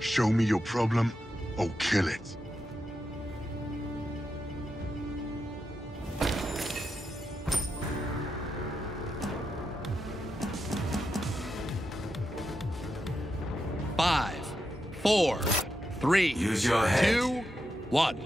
Show me your problem, or kill it. Five, four, three, Use your head. two, one.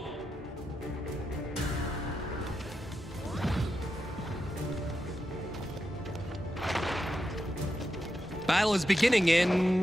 Battle is beginning in.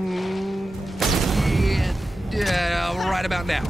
Yeah, right about now.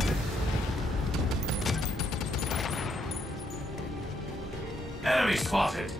Enemy spotted.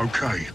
Okay.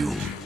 Doom.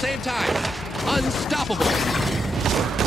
Same time. Unstoppable.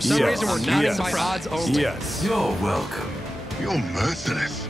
For some yes, reason, we're not yes, inside odds only. yes. You're welcome. You're merciless.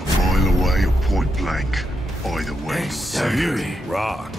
A mile away or point blank. Either way. Exemplary. Rock.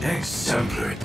Exemplary.